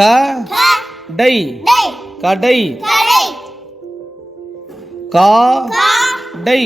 க டை. கடை. கடை. கா டை.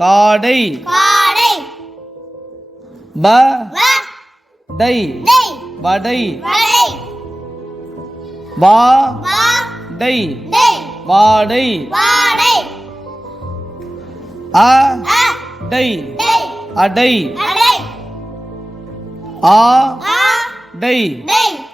காடை. காடை. ப டை. வடை. வா டை. வாடை. அ டை. அடை. ஆ டை.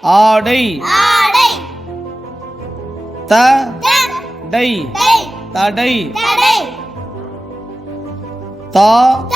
ஆடை. ஆடை. த. டை. தடை. தா.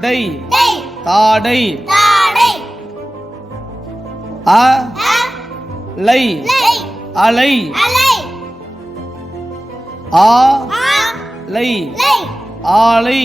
டை. தாடை. அ. லை. அலை. ஆ. லை. லை. ஆலை.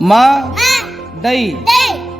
ம. டை.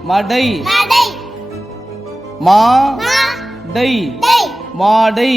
மடை. மா டை. மாடை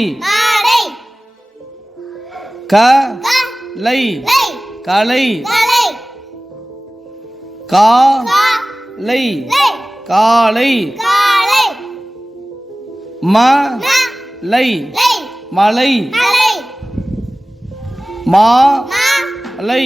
க லை. லை. கலை. கலை. கா லை. காலை. ம லை. மலை. மா லை.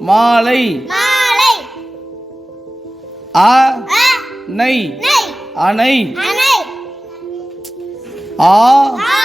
மாலை. மாலை. அ அ நை நை அணை அணை ஆ ஆ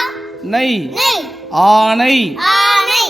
நை நை ஆணை ஆணை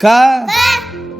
க க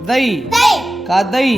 தை தை கதை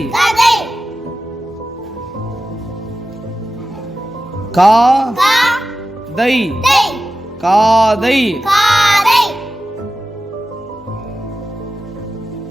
கதை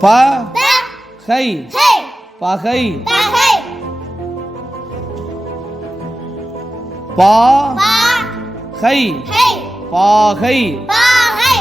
கா ப ஹை பகை பகை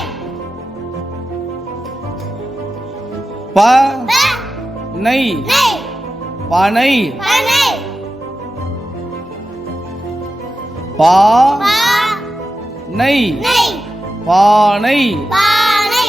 பா நை பனை பா நை பானை பானை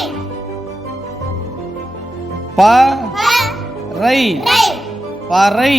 ப ரை பறை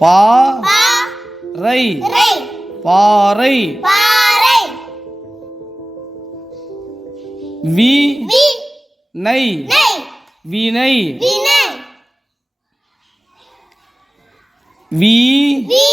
பா பா ரை ரை பாறை பாறை வி வி நை நை வினை வினை வி வி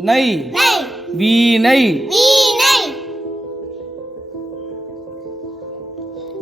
நை நை வீணை வீணை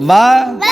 வ வ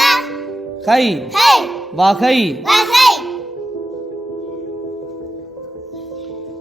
கை ஹை வகை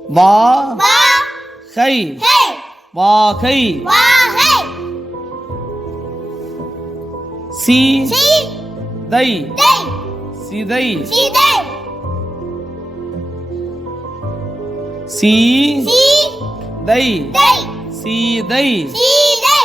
வா ஹை வாகை சி தை சிதை சி தை சீதை சீதை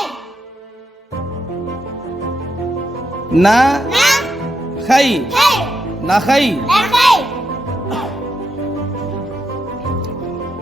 ந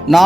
ந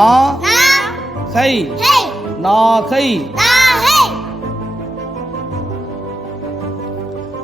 கை. ஹை நகை நகை நா கை.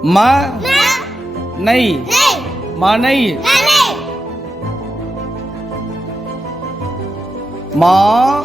ம ந மனை. மா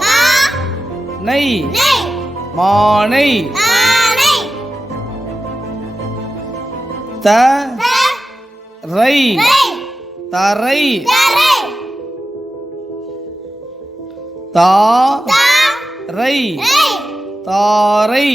நை மானை. த ரை. தரை. தா ரை. தாரை.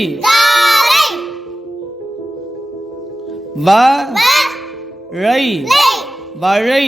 வ ழை. வழை.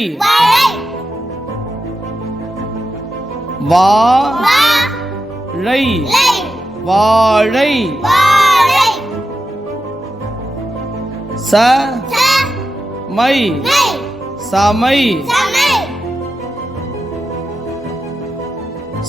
வா ழை. வாழை. வாழை. ச மை. சமை.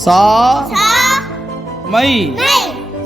சா சா மை.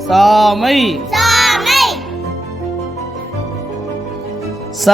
சாமை. ச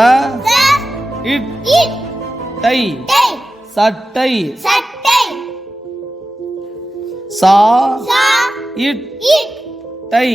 ச இட் டை. சட்டை. சட்டை. சா சா இட் டை.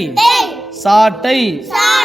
சாட்டை. சாட்டை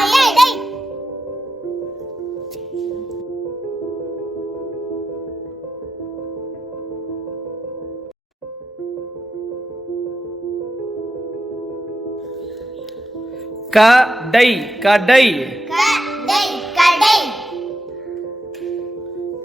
கடை கடை. கடை கடை.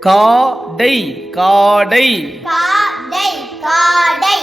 காடை காடை. காடை காடை.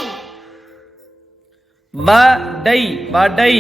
வடை வடை.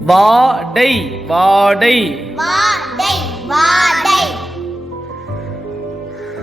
வடை வடை.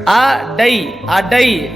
அடை அடை.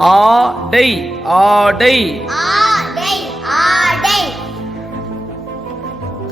ஆடை ஆடை.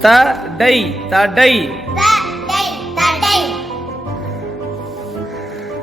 தடை தடை.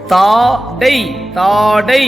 தடை தடை.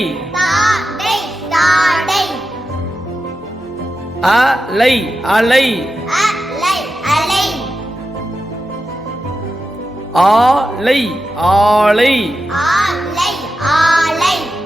அலை அலை. ஆலை ஆலை. ஆலை ஆலை.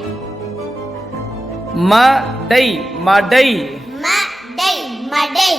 மடை மடை. மடை மாடை.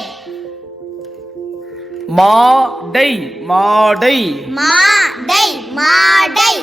மாடை மாடை. மாடை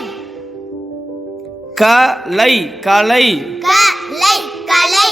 கலை கலை. கலை கலை.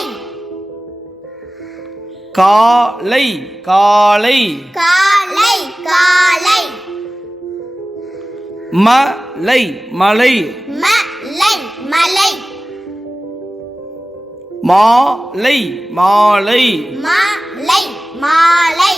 காலை காலை. காலை காலை. மலை மலை. மலை மாலை மாலை. மாலை மாலை.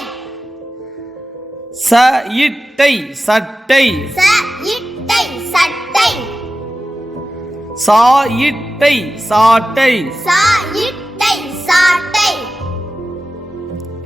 சயிட்டை சட்டை. சயிட்டை சட்டை. சாயிட்டை சாட்டை. சாயிட்டை சாட்டை.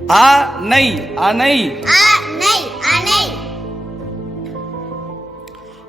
அணை அணை. அணை அணை.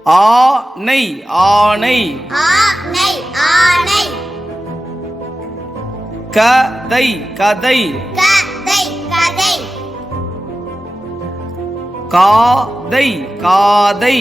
ஆனை ஆனை ஆனை ஆனை கதை கதை. கதை கதை. காதை காதை.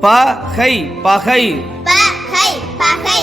பகை பகை. பகை பகை.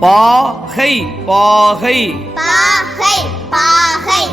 பாகை பாகை. பாகை பாகை.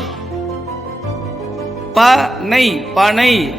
பனை. பனை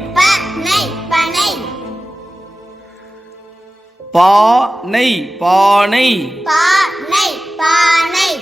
பானை பானை. பானை பானை.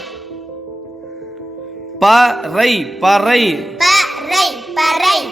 பறை பறை. பறை பறை.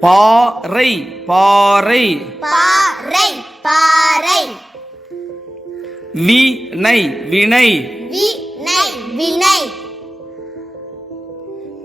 பாறை பாறை. பாறை பாறை. வினை வினை. வினை வினை.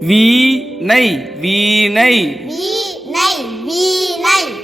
வீணை வீணை. வீணை வீணை.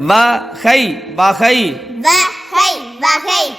வகை வகை. வகை வகை.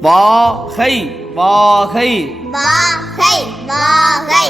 வாகை வாகை. வாகை வாகை.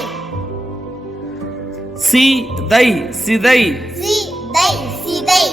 சிதை சிதை. சிதை சிதை.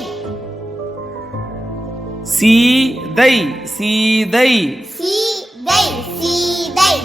சீதை சீதை. சீதை சீதை.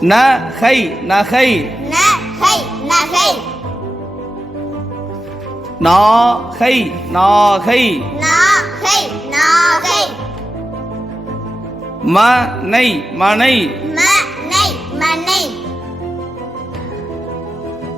நகை நகை. நகை நாகை நாகை. நாகை நாகை. மனை மனை. மனை மனை.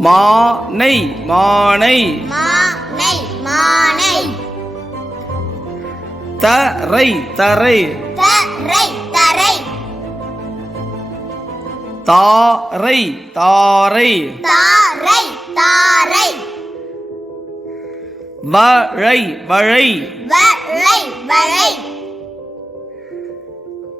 மானை மானை. மானை மானை. தரை தரை. தரை தரை. தாரை தாரை. தாரை தாரை வழை வழை வளை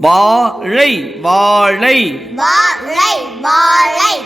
வளை வாழை வாழை. வாழை வாழை.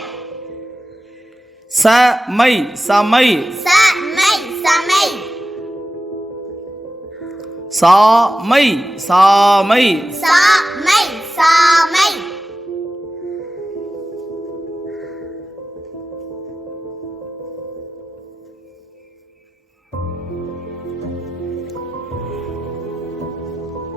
சமை சமை. சமை சமை. சாமை சாமை. சாமை சாமை.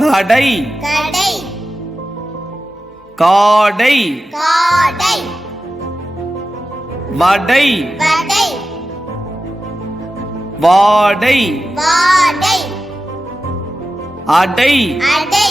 கடை. கடை. காடை. காடை. வடை. வடை. வாடை. வாடை. அடை. அடை.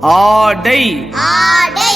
ஆடை. ஆடை.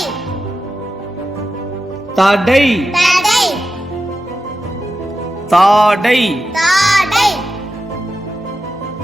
தடை. தடை. தாடை. தாடை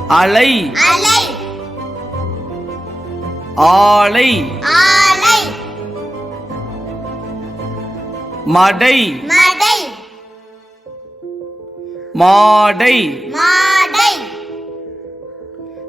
அலை. ஆலை. மடை. மடை.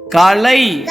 கலை.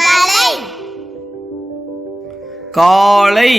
கலை.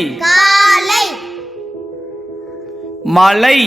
மாலை.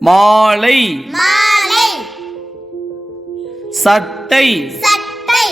மாலை. சட்டை. சட்டை.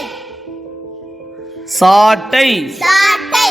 சாட்டை. சாட்டை.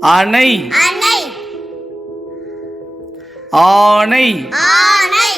அணை. அணை. ஆணை. ஆணை.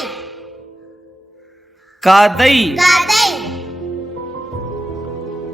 கதை. கதை.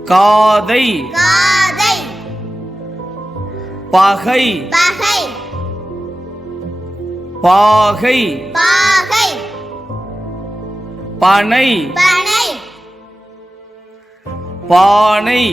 காதை. காதை. பகை. பகை. பாகை. பாகை. பனை. பனை.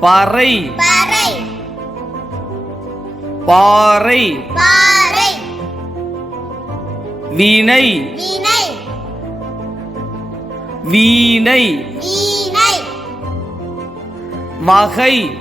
பறை. பறை. வீணை. வீணை. வாகை.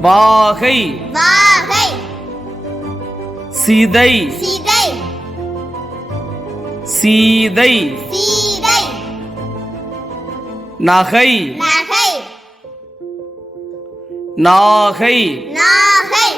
வாகை. சிதை. சிதை. சீதை. சீதை. நகை. நகை. நாகை. நாகை.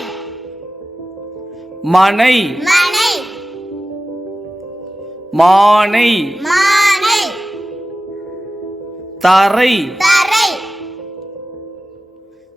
மனை. மனை. மானை. மானை. தரை. தரை.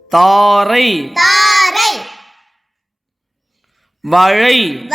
தாரை. தாரை வழை.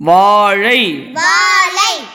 வாழை. வாழை.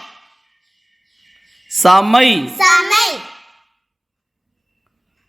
சமை. சமை.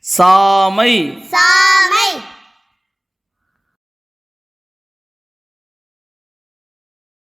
சாமை. சா